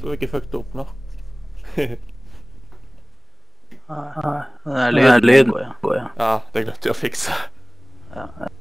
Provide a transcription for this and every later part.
Så er ikke fucket opp nå. Den er lyden, går, ja. ja. Ja, det glemte jeg å fikse. ja. Ups.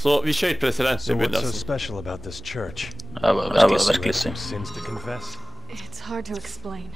Så vi skjøt presidenten so i what's so begynnelsen. special about this church? Det var You virkelig, have virkelig some synd. sins to confess? It's hard to explain.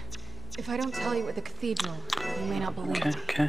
If I don't tell you at the cathedral, you may not believe Ok, it. ok.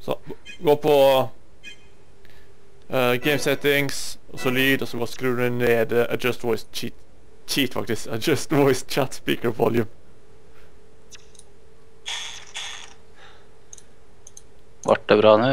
Så gå på eh, game settings, og så lyd, og så bare skrur du ned eh, adjust voice cheat. Cheat, faktisk. Adjust voice chat speaker volume. Ble det bra nå?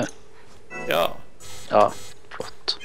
Ja. Ja, flott.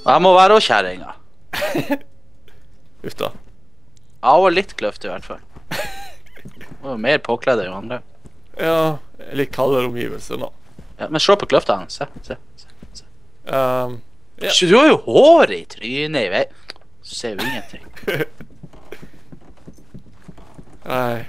Og Jeg må være òg kjerringa. Uff da. Jeg var litt kløft i hvert fall. Jeg var mer påkledd enn andre. Ja, litt kaldere omgivelser nå. Ja, men se på kløfta hans. Se, se. se, se. Um, Ja. Du har jo hår i trynet i vei. Du ser jo ingenting. nei.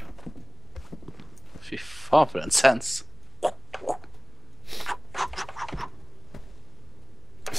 Fy faen, for en sens.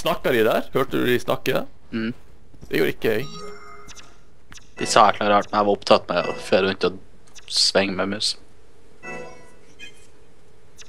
Snakka de der? Hørte du de snakke? Mm. Det gjorde ikke jeg. De sa et eller annet rart, men jeg var opptatt med å føre rundt og svinge med mus.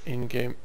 In game.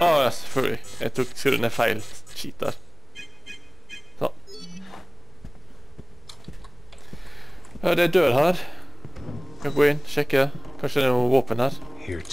Ah, ja, selvfølgelig. Jeg tok skrudd ned feil cheat der. Sånn. Ja, det er dør her. Kan gå inn, sjekke. Kanskje det er noe våpen her. Here.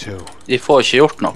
De får ikke gjort noe.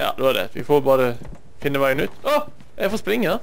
Ja, det var det. Vi får bare finne veien ut. Å, jeg får springe.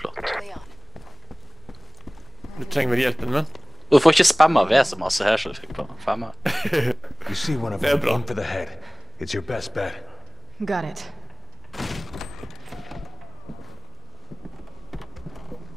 Flott. Du trenger vel hjelpen min? Du får ikke spamma ved så masse her som du fikk på femmer. You see one of Det er them bra. aim for the head. It's your best bet. got it.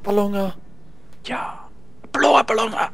Ballonger. Ja. Blå ballonger!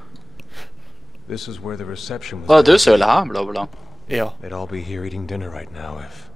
This is where the reception was. Var det du held. som ville ha en blå ballong? Ja. They'd all be here eating dinner right now if.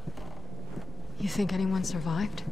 You think anyone survived?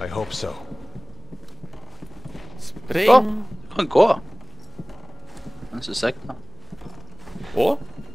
I hope so. Spring. Å, du kan gå. Mens du sikter. Å.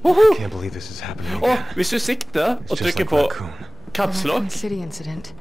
Can't believe this is happening Å, again. hvis du sikter It's og just trykker like på raccoon. caps The Raccoon lock City incident.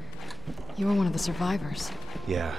You were one of the survivors. Yeah,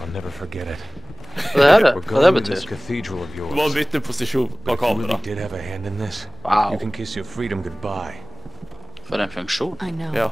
I'll never forget it. Hva det er det? We're Hva det going to this betyr? cathedral of Du må yours. bytte posisjon But på if you really kamera. did have a hand in this, Wow. you can kiss your freedom goodbye. For en funksjon. Ja.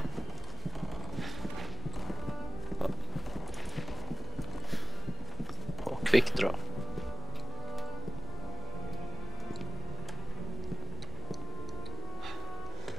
Og kvikkdra.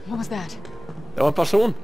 What was that? Det var en person.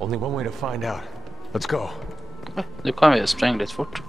Only one way to find out. Let's go. Nå kan vi sprenge litt fort.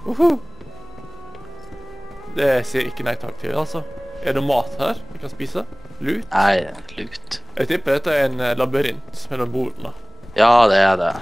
Det sier ikke nei takk til, altså. Er det mat her vi kan spise? Lut? Nei, lut. Jeg tipper dette er en eh, labyrint mellom bordene. Ja, det er det.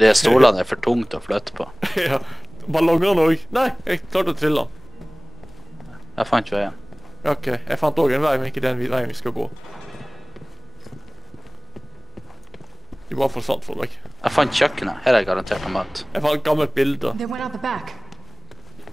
De stolene er for tungt å flytte på. ja. Ballongene òg. Nei, jeg klarte å trille den. Jeg fant veien. OK. Jeg fant òg en vei, men ikke den veien vi skal gå. De bare forsvant for meg. Jeg fant kjøkkenet. Her er garantert noe mat. Jeg fant et gammelt bilde.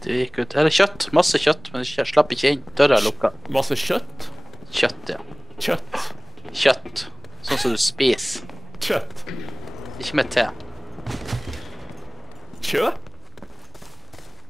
De gikk ut. Her er kjøtt. Masse kjøtt, men jeg slapp ikke inn. Døra er lukka. Masse kjøtt. Kjøtt, ja. Kjøtt. Kjøtt. Sånn som du spiser. Kjøtt. Ikke med te. Kjø?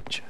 Kjø.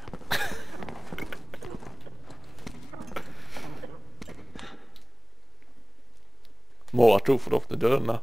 Må være to for å åpne dørene.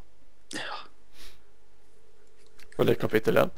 Ja. Og det er kapittel én.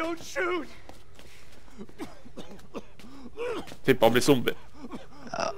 Don't! Tipper han blir zombie. Are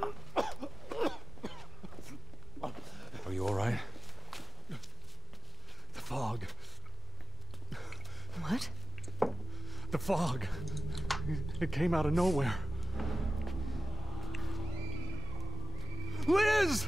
you all right? The fog. What? The fog. It came out of nowhere. Liz!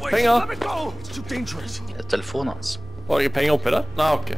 Wait, Penger. let me go! It's too dangerous. Det er telefonen hans. Var det ikke penger oppi der? Nei, OK.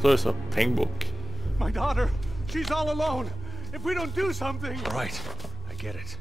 Så er det så pengebok. My daughter, she's all alone. If we don't do something. All right, I get it.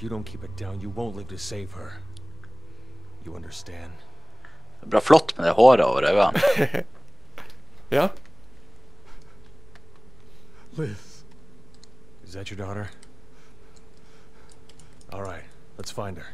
But if you don't keep it down, you won't live to save her. You understand? Bra flott med det håret over øynene. Ja. Liz. Is that your daughter? All right, let's find her.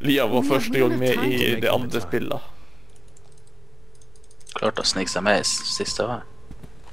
Lia var første gang med i det andre spillet. Klarte å snike seg med i s- siste år.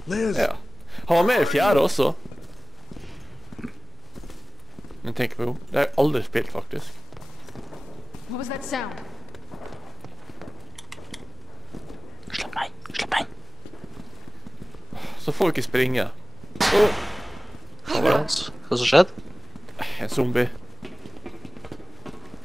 Liz! Ja. Han var med i fjerde også. Men tenk på jo, det har jeg aldri spilt faktisk. What was that sound? Slipp meg. Slipp meg. Så får vi ikke springe. Hva var det? Hva som skjedde? en zombie.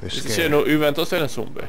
Hvis det skjer noe uventet, så er det en zombie.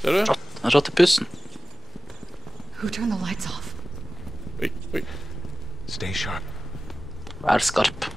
Ser du? Han satt i pussen. Who turned the lights off? Oi, oi. Stay sharp. Vær skarp.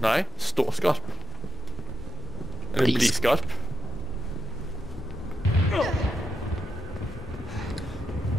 Nei, stå skarp. Eller Bli skarp.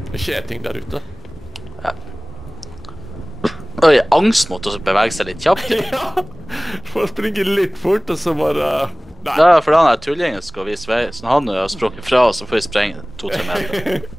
Det skjer ting der ute. Ja. Det er angst mot å bevege seg litt kjapt. Ja! Får springe litt fort, og så bare Nei. er fordi han er tullingen som skal vise vei. Så når han har sprukket fra, så får vi sprenge to-tre meter.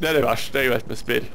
Det er det verste jeg vet med spill.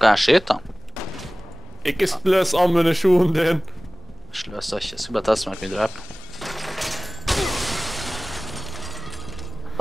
Kan jeg skyte han? Ikke sløs ammunisjonen din. Sløsa ikke. Skal bare teste om jeg kan drepe han.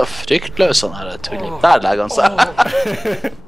Å, Fryktløs han her tulling. Der legger han seg.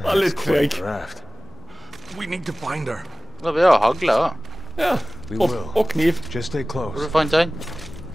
Han er litt treg. Raft. We need to find her. Nå, vi har hagle òg. Ja. Og, og kniv. Just stay Hvor du fant den?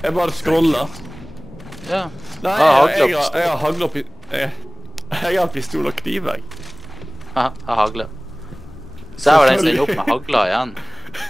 Jeg bare scroller. Ja. Nei, jeg, jeg, jeg har hagle og jeg, jeg har pistol og kniv, jeg. Jeg har hagle. Så jeg var den som endte opp med hagla igjen.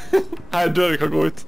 Nei, døra kan gå ut.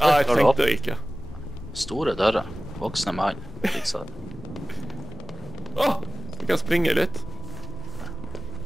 Ja, jeg tenkte det ikke. Store dører. Voksne mann. Fiksa det. Å, vi kan springe litt.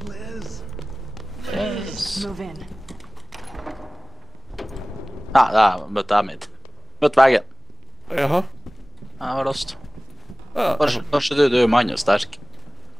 Liz! Move in. Nei, der møtte jeg mitt. Møtte veggen. Jaha. Jeg var lost. Ja, Kanskje, kanskje du, du er mann og sterk.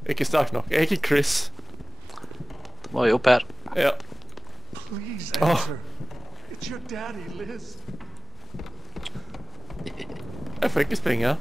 ikke sterk nok. Jeg er ikke Chris. Det må jo opp her. Ja. Please Oh. It's your daddy, Liz. Jeg får ikke springe.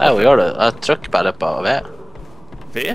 Jeg jo gjør det. Jeg trykker bare på V. V?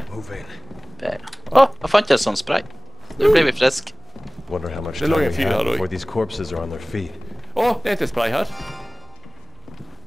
V. Å, jeg fant en sånn spray. Nå blir vi friske. Wonder how much Det lå en fyr her, before Roy. these corpses are on their feet. Å, det er en spray her.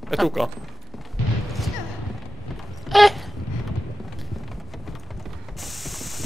Jeg tok han.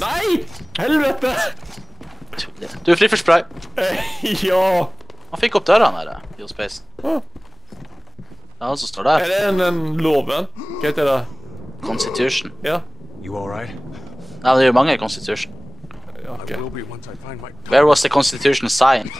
Nei! Helvete! Du er fri for spray. Ja! Han fikk opp døra her, eh, Jo Space. Det er han som står der. Er det en, den loven? Hva heter det? Constitution. Ja. You all right? Nei, det er jo mange Constitution. ja I ok. will be once I find my Where was the Constitution signed?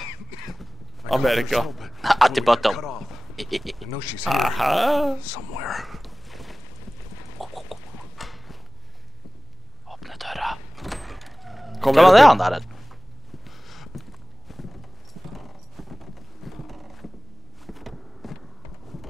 My America. At the bottom. Cut off. I know she's here Aha! somewhere. Åpne døra. Kommer Hva var det til- han der?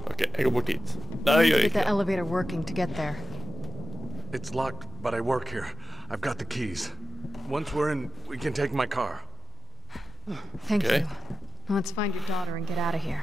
Ok, jeg går bort dit. Nei, jeg gjør Get the elevator working to get there. It's locked, but I work here. I've got the keys. Once we're in, we can take my car. Thank Okay. you. Now let's find your daughter and get out of here.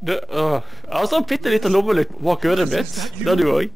Du, uh, jeg har sånn bitte liten lommelykt bak øret mitt. Det er du òg.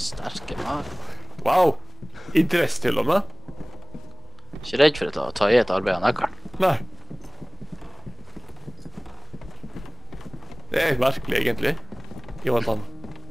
Sterke mann. Wow. I dress til og med. Ikke redd for å ta i et arbeid av nøkkelen. Nei. Det er merkelig, egentlig. I og med at han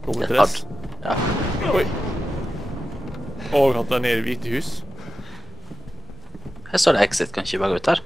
går med Det er dress. Ja. Oi. Og at han er i Hvite hus. Her står det exit. Kan ikke bare gå ut her?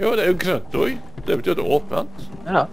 Jo, det er jo grønt òg. Det betyr at det er åpent. Ja.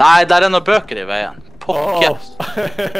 Nei, der er noen bøker i veien. Pokker. Åh.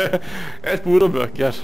Et bord og bøker.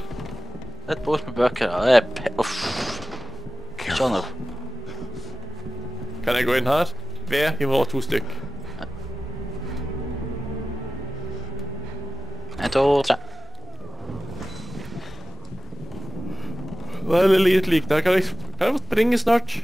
Et bord med bøker. Ja. Det er pe... Uff. Skjønner du? Kan jeg gå inn her? V, Vi må ha to stykk. En, to, tre. Det er litt lik der. Kan jeg, kan jeg springe snart?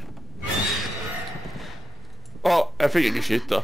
Å, jeg fikk ikke skyte.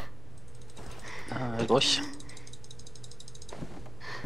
Det går ikke.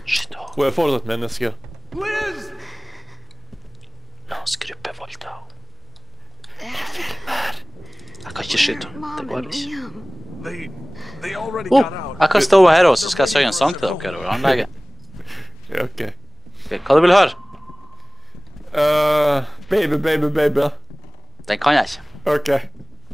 Skyt henne. Hun er fortsatt menneske. Liz! voldta henne. Jeg kan ikke skyte henne. Det går ikke. Oh, jeg kan stå her også, så skal jeg synge en sang til dere over anlegget. Ja, OK. Ok, Hva du vil høre? Eh, baby, baby, baby. Den kan jeg ikke. OK.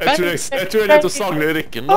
Jeg tror jeg, jeg, tror jeg er nødt til å sange lyrikken, da.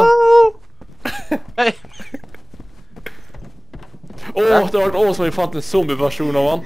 Hei. oh, det hadde vært awesome om vi fant en zombieversjon av han.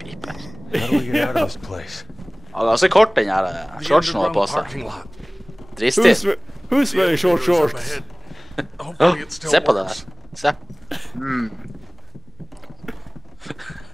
Piper. How do we get out of this place? Han er ganske kort, den her eh, shortsen han har på seg. Dristig. Who's, wearing short shorts? still Se på det der. Se. Mm.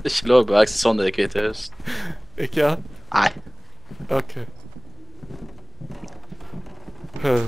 Det er ikke lov å bevege seg sånn i Det hvite hus. Ikke? Nei. OK. Huh.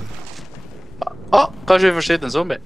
Ah, kanskje vi får skyte en zombie?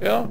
Ja.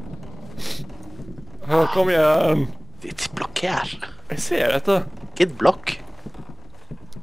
Ah, Kom igjen. Ditt blokker. Jeg ser dette. Gidd blokk.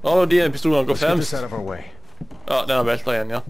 Ja, de pistolene går fremst. out of our way. Ja, den har velta igjen, ja.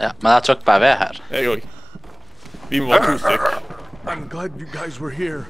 Ja, men jeg trykker bare ved her. Jeg òg. Vi må være to stykk. I'm glad you guys were here.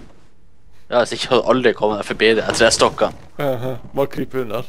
Ja, Hvis ikke hadde aldri kommet forbi de trestokkene. Uh Bare krype under.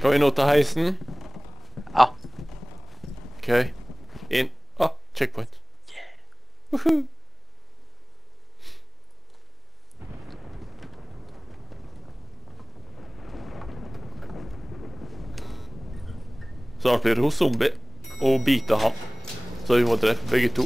Kan vi nå ta heisen? Ja. OK. Inn. Ah, checkpoint. Yeah. Woohoo. Snart blir hun zombie og biter han. Så vi må drepe begge to.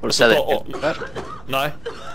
Får du se det? Nei,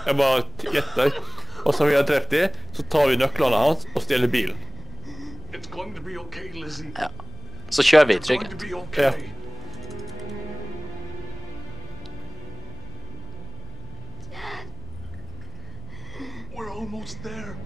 jeg bare gjetter. Og som vi har drept dem, så tar vi nøklene hans og stjeler bilen. Okay, Ja. Så kjører vi i trygghet. okay. Ja. We're almost there.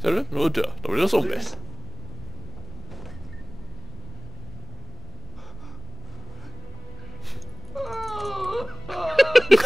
Ser du? Nå er du død. Da blir det zombie. Oi,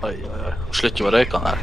oi, oi. Slutt å røyke han her.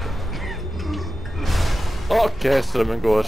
OK, strømmen går.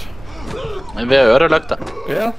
Men vi har ørelykter. Ja.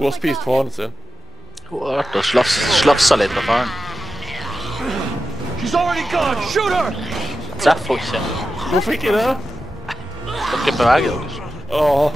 Hun har spist faren sin. Hun har vært og slafs, slafsa litt på faren. She's already gone! Shoot her! Treffer henne ikke. Hvorfor ikke det? Dere beveger dere. Åh.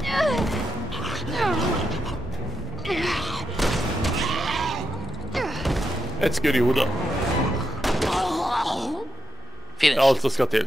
Et skudd i hodet. Det er Finish. alt som skal til.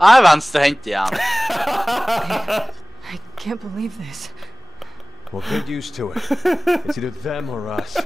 Jeg er venstrehendt igjen. I can't believe this. Well, get used to it. It's either them or us.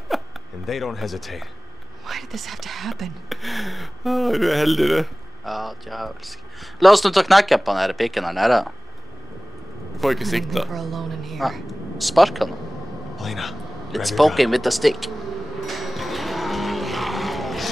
And they don't hesitate. Why did this have to happen? Ah, Du er heldig, du. Ja, djevelsk. La oss nå ta knekken på den her pikken her nede. Du får ikke sikte. We're alone in Ja. here. Spark han. Elena, grab It's your gun. poking with a stick.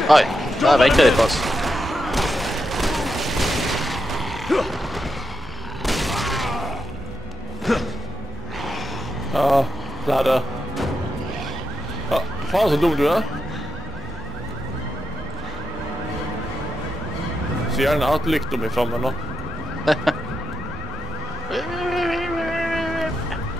Oi, der venter de på oss. Der, der. Ja, faen så dum du er. Så gjerne hatt lykta mi framme nå.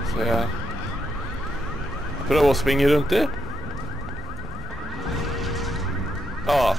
Så jeg prøver å svinge rundt i. Ja,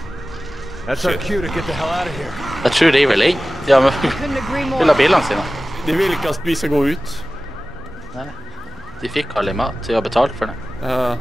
That's Shit. cue to get the hell out of here. Jeg tror de vil inn. De har Couldn't vil ha bilene sine. de vil ikke at vi skal gå ut. Nei. De fikk aldri mat. De har betalt for det. Ja.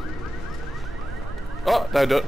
Ah, de er død.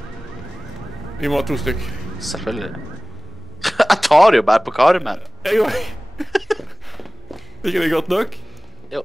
Vi må ha to stykk. Selvfølgelig. Jeg tar jo bare på karmen. Jeg òg. ikke det godt nok? Jo.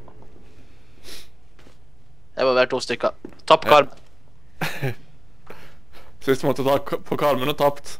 Det må være to stykker. Ta på karmen. Sist måtte ta på karmen og tapt.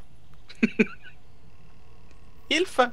Hilfe.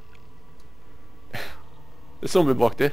Det er zombie bak de.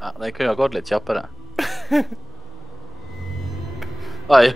Ja, det kunne ha gått litt kjappere. Oi.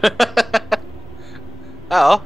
Ja.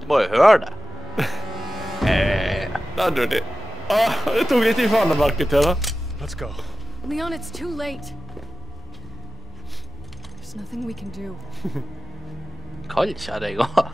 Du må jo høre det. Eh, Der døde de. Ah, det tok litt i faen å merke til det. Let's go. Leon, it's too late. There's nothing we can do. Kald kjerring òg.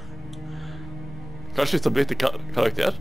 Kanskje vi skal bytte ka karakter?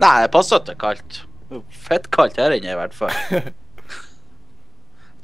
Nei, det passer at det er kaldt. Det er Fett kaldt her inne, i hvert fall.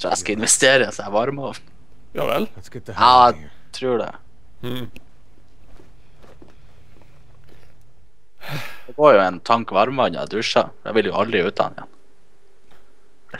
Tror jeg skal investere i en varmer opp. Ja vel? Ja, jeg tror det. Mm. Det går jo en tank varmvann jeg dusjer. Jeg vil jo aldri ut av den igjen.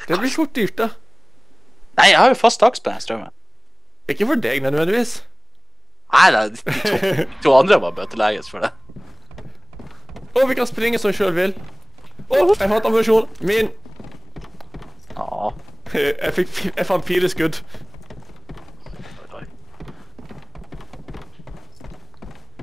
Det blir fort dyrt, da. Nei, jeg har jo fast takst på den strømmen. Ikke for deg nødvendigvis. Nei, nei, de to, de to andre må bøtelegges for det. Og vi kan springe som sjøl vil. Å, jeg fant ammunisjon. Min. Ja. Jeg, fikk, fi- jeg fant fire skudd. oi,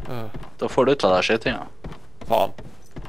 oi. Da får du ut av den skytinga. Faen.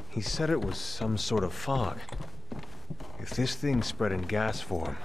He said it was some sort of fog. If this thing spread in gas form,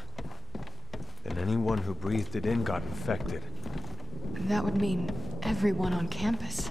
then anyone who breathed it in got infected. That would mean everyone on campus.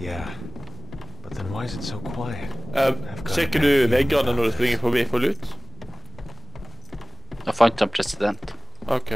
Yeah. So quiet? Eh, sjekker du veggene når du springer forbi for lut? Jeg fant en president. OK.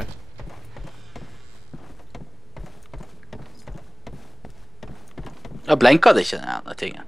Jeg blenka det ikke, den ene tingen.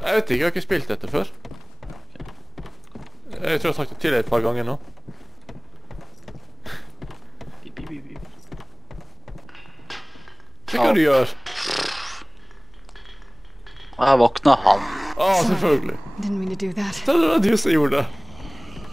Jeg vet ikke, jeg har ikke spilt dette før. Jeg tror jeg har sagt det til deg et par ganger nå. Hva hva du gjør. Jeg våkna han. Å, selvfølgelig. That. Så det var du som gjorde det.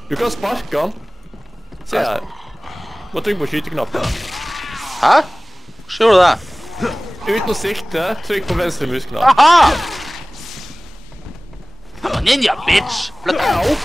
Du kan sparke han. Se her. Bare trykk på skyteknappen. Hæ? Hvordan gjorde du det? Uten å sikte, trykk på venstre musknapp. Aha! Ninja, bitch! Flytt deg opp!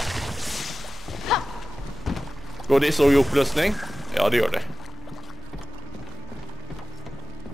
Går disse òg i oppløsning? Ja, det gjør de.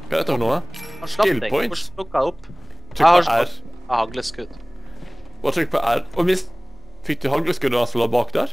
Hva er dette for noe? Skill deg. points. Hvordan jeg opp? Trykk Jeg har på R. Har hagleskudd. Bare trykk på R. Og hvis Fikk du hagleskuddet han som lå bak der?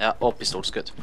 Ja, og pistolskudd.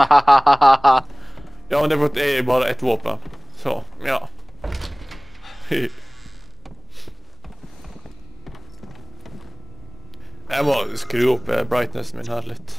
Ja, men er det er bare ett våpen. Så, ja. Jeg må skru opp eh, brightnessen min her litt.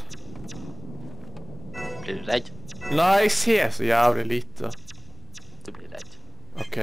Blir du redd? Nei, jeg ser så jævlig lite. Du blir redd. OK.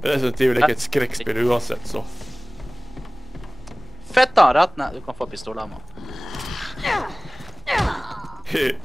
Resident Evil er ikke et skrekkspill uansett, så Fett da, rett ned. Du kan få pistolammo.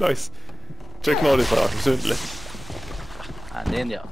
Nice. Check nå litt på det, misunnelig. Nei, ninja.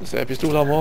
Så ser jeg pistolammo.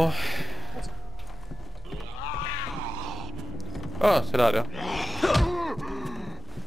Ah, se der, ja.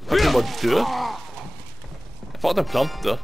Kan ikke bare dø? Jeg fant en plante.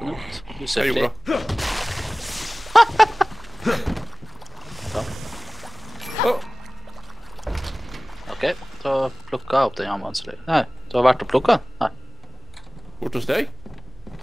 Knut. Du ser fri. det. OK, da plukket jeg opp den jammen som ligger Nei, du har vært og plukka den? Nei. bort hos deg?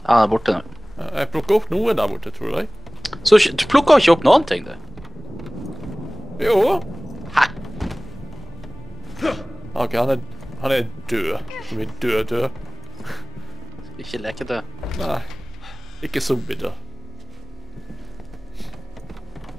Ja, den er borte nå. Jeg plukket opp noe der borte, tror jeg. Så du plukka ikke opp noen ting, du? Jo. Hæ? Ok, han er, han er død. Som i død, død. Ikke leketøy? Nei. Ikke zombie, da.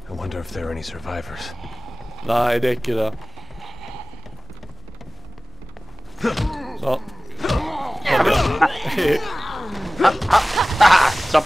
I wonder if there are any survivors. Nei, det er ikke det. Sånn.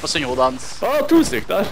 Seg i hodet hans. Å, to stykk der.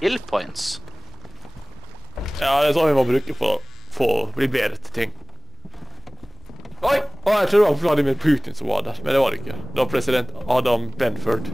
Hill points. Ja, det er sånn vi må bruke for å bli bedre til ting. Oi! Å, jeg trodde det var Vladimir Putin som var der, men det var det ikke. Det var president Adam Benford.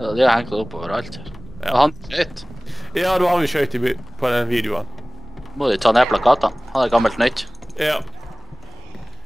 Ja, De har hengt opp overalt her. Ja. Han skøyt. Ja, det var han vi skøyt på den videoen. Må de ta ned plakatene. Han er gammelt nytt. Ja.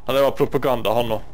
Ja, det var propaganda, han òg.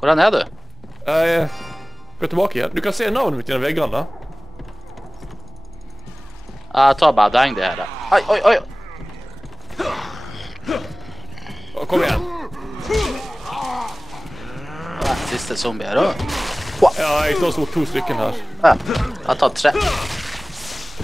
Hvor er du? Jeg går tilbake igjen. Du kan se navnet mitt gjennom veggene. Jeg tar bare deng det her. Oi, oi, oi. Kom igjen er siste zombie her også. Wow. Ja, jeg står stort to stykker her. Ja. Jeg har tatt tre.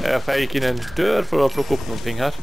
Eh, jeg gikk inn en dør for å plukke opp noen ting her.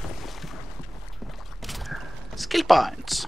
Skill points.